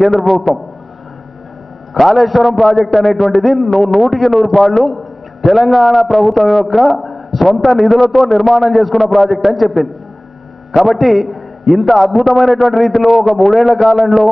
కేంద్ర ప్రభుత్వం. కాళేశ్వరం ప్రాజెక్ట్ అనేటువంటిది నువ్వు నూటికి నూరు పాళ్ళు తెలంగాణ ప్రభుత్వం యొక్క సొంత నిధులతో నిర్మాణం చేసుకున్న ప్రాజెక్ట్ అని చెప్పింది. కాబట్టి ఇంత అద్భుతమైనటువంటి రీతిలో ఒక మూడేళ్ళ కాలంలో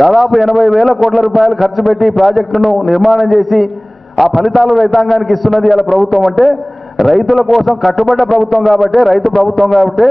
దాదాపు ఎనభై వేల కోట్ల రూపాయలు ఖర్చు పెట్టి ప్రాజెక్టును నిర్మాణం చేసి ఆ ఫలితాలు రైతాంగానికి ఇస్తున్నది ఇలా ప్రభుత్వం అంటే రైతుల కోసం కట్టుబడ్డ ప్రభుత్వం కాబట్టి రైతు ప్రభుత్వం కాబట్టి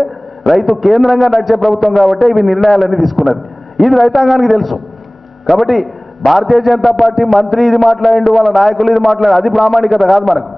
రైతు కేంద్రంగా నడిచే ప్రభుత్వం కాబట్టి ఇవి నిర్ణయాలన్నీ తీసుకున్నది. ఇది రైతాంగానికి తెలుసు. కాబట్టి భారతీయ జనతా పార్టీ మంత్రి ఇది మాట్లాడిండు వాళ్ళ నాయకులు ఇది మాట్లాడి అది ప్రామాణికత కాదు మనకు.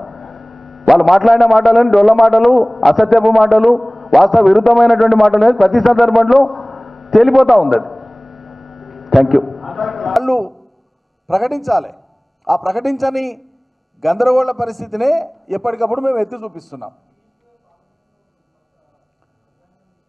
వాళ్ళు మాట్లాడిన మాటలని డొల్ల మాటలు అసత్యపు మాటలు వాస్తవ విరుద్ధమైనటువంటి మాటలు ప్రతి సందర్భంలో తేలిపోతూ ఉంది అది. థ్యాంక్ యూ వాళ్ళు ప్రకటించాలి. ఆ ప్రకటించని గందరగోళ పరిస్థితినే ఎప్పటికప్పుడు మేము ఎత్తి చూపిస్తున్నాం.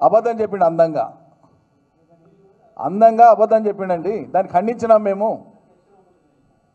అబద్ధం చెప్పిండు అందంగా. అందంగా అబద్ధం చెప్పిండండి. దాన్ని ఖండించినాం మేము.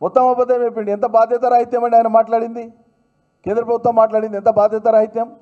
మొత్తం అబద్ధం చెప్పిండు. ఎంత బాధ్యత రాహిత్యం అండి ఆయన మాట్లాడింది? కేంద్ర ప్రభుత్వం మాట్లాడింది ఎంత బాధ్యత రాహిత్యం?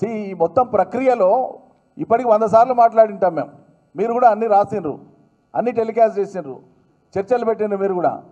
సి ఈ మొత్తం ప్రక్రియలో ఇప్పటికి వంద సార్లు మాట్లాడింటాం మేము. మీరు కూడా అన్ని రాసిండ్రు. అన్ని టెలికాస్ట్ చేసిండ్రు. చర్చలు పెట్టిండ్రు మీరు కూడా.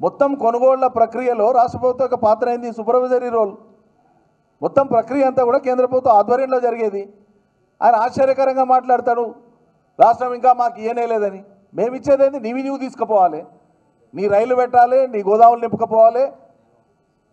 మొత్తం కొనుగోళ్ళ ప్రక్రియలో రాష్ట్ర ప్రభుత్వం యొక్క పాత్ర అయింది. సూపర్వైజరీ రోల్ మొత్తం ప్రక్రియ అంతా కూడా కేంద్ర ప్రభుత్వం ఆధ్వర్యంలో జరిగేది. ఆయన ఆశ్చర్యకరంగా మాట్లాడతాడు. రాష్ట్రం ఇంకా మాకు ఇయ్యనే లేదని. మేము ఇచ్చేదేంది నీవి నీవు తీసుకుపోవాలి. నీ రైలు పెట్టాలి నీ గోదాములు నింపుకపోవాలి.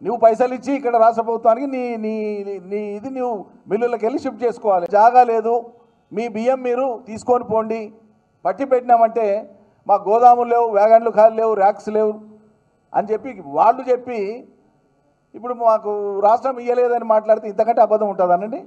నువ్వు పైసలు ఇచ్చి ఇక్కడ రాష్ట్ర ప్రభుత్వానికి నీ నీ నీ- నీ ఇది నువ్వు మిల్లులకు వెళ్ళి షిఫ్ట్ చేసుకోవాలి. జాగా లేదు. మీ బియ్యం మీరు తీసుకొని పోండి. పట్టి పెట్టినామంటే మా గోదాములు లేవు వ్యాగన్లు ఖాళీ లేవు ర్యాక్స్ లేవు అని చెప్పి వాళ్ళు చెప్పి ఇప్పుడు మాకు రాష్ట్రం ఇయ్యలేదని మాట్లాడితే ఇంతకంటే అబద్ధం ఉంటుందనండి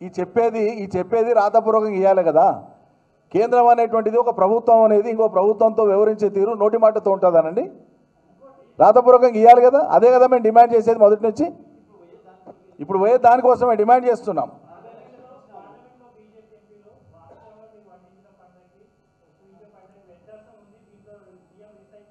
ఈ చెప్పేది ఈ చెప్పేది రాతపూర్వకంగా ఇవ్వాలి కదా. కేంద్రం అనేటువంటిది ఒక ప్రభుత్వం అనేది ఇంకో ప్రభుత్వంతో వివరించే తీరు నోటి మాటతో ఉంటుందనండి? రాతపూర్వకంగా ఇవ్వాలి కదా? అదే కదా మేము డిమాండ్ చేసేది మొదటి నుంచి? ఇప్పుడు పోయే దానికోసమే డిమాండ్ చేస్తున్నాం.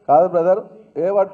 కాదు బ్రదర్ ఏ వాట్?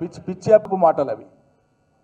పిచ్చి పిచ్చి అప్పు మాటలు అవి.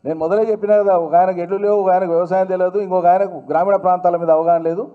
నేను మొదలే చెప్పిన కదా ఒక ఆయనకు ఎడ్లు లేవు ఒక ఆయనకు వ్యవసాయం తెలియదు ఇంకొక ఆయనకు గ్రామీణ ప్రాంతాల మీద అవగాహన లేదు.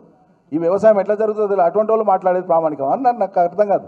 ఈ వ్యవసాయం ఎట్లా జరుగుతుందో తెలియదు. అటువంటి వాళ్ళు మాట్లాడేది ప్రామాణికం. అని నాకు- నాకు అర్థం కాదు.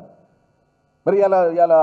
మరి ఇలా ఇలా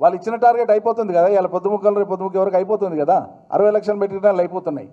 వాళ్ళు ఇచ్చిన టార్గెట్ అయిపోతుంది కదా ఇలా పొద్దుముక్కలు రేపు పొద్దుముక్క ఎవరికి అయిపోతుంది కదా. అరవై లక్షల మెట్రిక్ అయిపోతున్నాయి.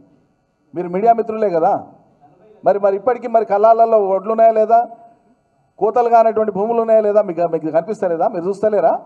మీరు మీడియా మిత్రులే కదా. మరి మరి ఇప్పటికీ మరి కళాలలో ఒడ్లు ఉన్నాయా లేదా? కోతలు కానటువంటి భూములు ఉన్నాయా లేదా? మీకు మీకు కనిపిస్తలేదా? మీరు చూస్తలేరా?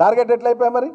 టార్గెట్ ఎట్లయిపోయాయి మరి?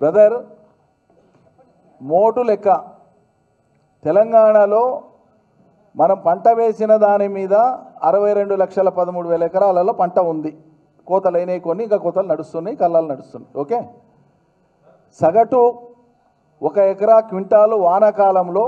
బ్రదర్ మోటు లెక్క. తెలంగాణలో మనం పంట వేసిన దాని మీద అరవై రెండు లక్షల పదమూడు వేల ఎకరాలలో పంట ఉంది. కోతలు అయినాయి కొన్ని ఇంకా కోతలు నడుస్తున్నాయి కళ్ళాలు నడుస్తున్నాయి. ఓకే? సగటు ఒక ఎకరా క్వింటాలు వానాకాలంలో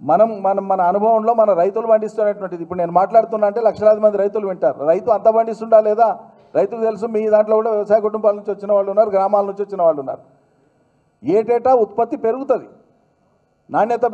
మనం మనం మన అనుభవంలో మన రైతులు పండిస్తున్నటువంటిది. ఇప్పుడు నేను మాట్లాడుతున్నా అంటే లక్షలాది మంది రైతులు వింటారు. రైతు అంత పండిస్తుండా లేదా? రైతుకు తెలుసు మీ దాంట్లో కూడా వ్యవసాయ కుటుంబాల నుంచి వచ్చిన వాళ్ళు ఉన్నారు గ్రామాల నుంచి వచ్చిన వాళ్ళు ఉన్నారు. ఏటేటా ఉత్పత్తి పెరుగుతుంది? నాణ్యత